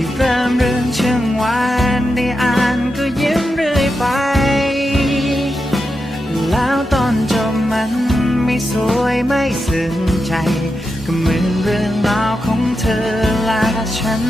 ที่เริ่มเรื่องเชิงวานได้อ่านก็ยิ้มเรื่อยไป แล้วตอนจบมันไม่สวยไม่ซึ้งใจ ก็เหมือนเรื่องราวของเธอและฉัน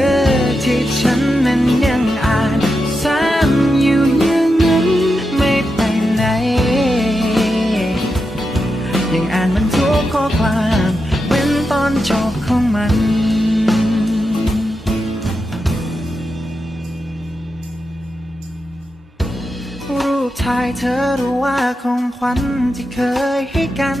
เธอรู้ว่าของขวัญที่เคยให้กัน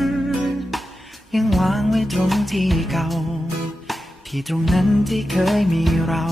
ยังวางไว้ตรงที่เก่า ที่ตรงนั้นที่เคยมีเรา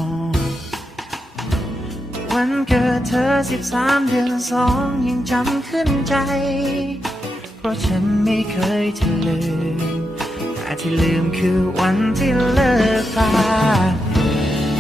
วันเกิดเธอสิบสามเดือนสองยังจำขึ้นใจ เพราะฉันไม่เคยจะลืมแต่ที่ลืมคือวันที่เลิกรา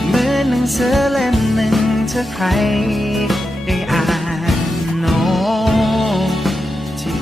เหมือนหนังสือเล่มหนึ่งถ้าใคร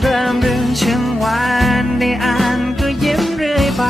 เริ่มเรื่องเชิงวานได้อ่านก็ยิ้มเรื่อยไป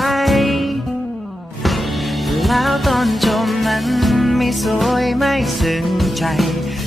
แล้วตอนจบมันไม่สวยไม่ซึ้งใจ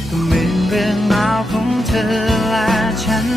ก็เหมือนเรื่องราวของเธอและฉัน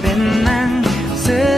เป็นหนังสือ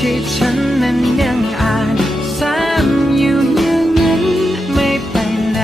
ที่ฉันนั้นยังอ่านซ้ำอยู่อย่างนั้นไม่ไปไหน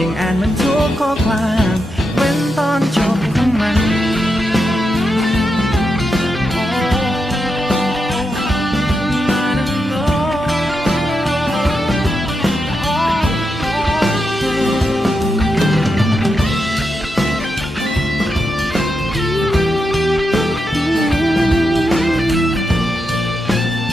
ยังอ่านมันทุกข้อความ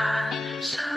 ยัง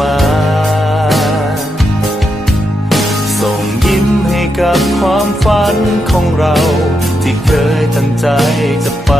มา ส่งยิ้มให้กับความฝันของเรา ที่เคยตั้งใจจะไป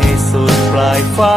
ให้สุดปลายฟ้า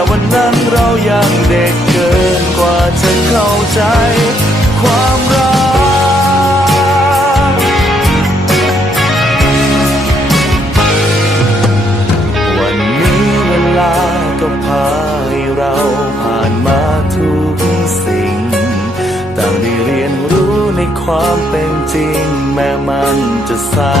ความเป็นจริงแม้มันจะสา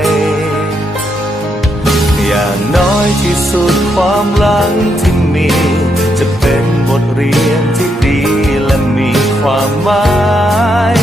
ย อย่างน้อยที่สุดความหลังที่มี จะเป็นบทเรียนที่ดีและมีความหมาย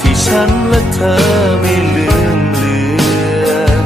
ที่ฉันและเธอไม่ลืมเลือน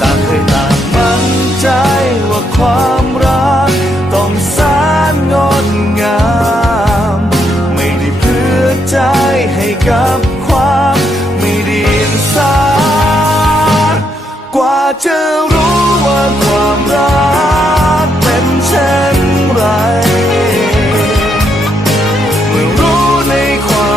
ต่างเคยต่างมั่นใจว่าความ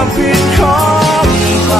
ความผิดของใคร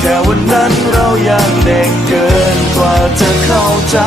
แค่วันนั้นเรายังเด็กเกินกว่าจะเข้าใจ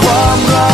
ความรั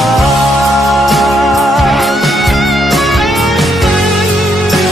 ก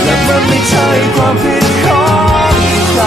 และมันไม่ใช่ความผิดของใคร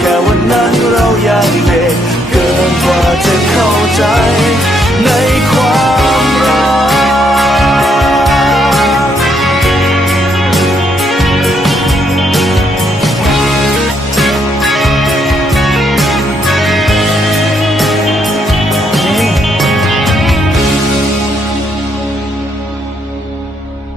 แค่วันนั้นเรายังเด็กเกินกว่าจะเข้าใจในความ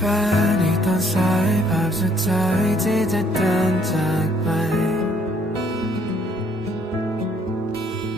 ฟ้าในตอนสายภาพสุดท้ายที่จะเดินจากไป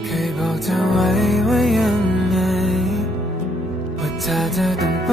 เคยบอกเธอไว้ว่ายังไง ว่าเธอต้องไป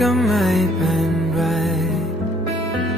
ก็ไม่เป็นไร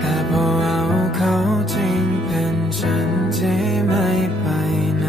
แต่พอเอาเขาจริงเป็นฉันที่ไม่ไปไหน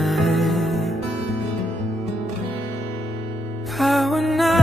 ภาวนา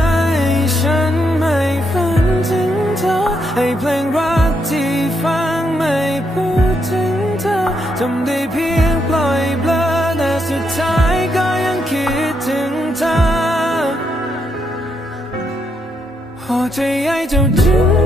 最爱就只。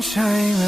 sunshine.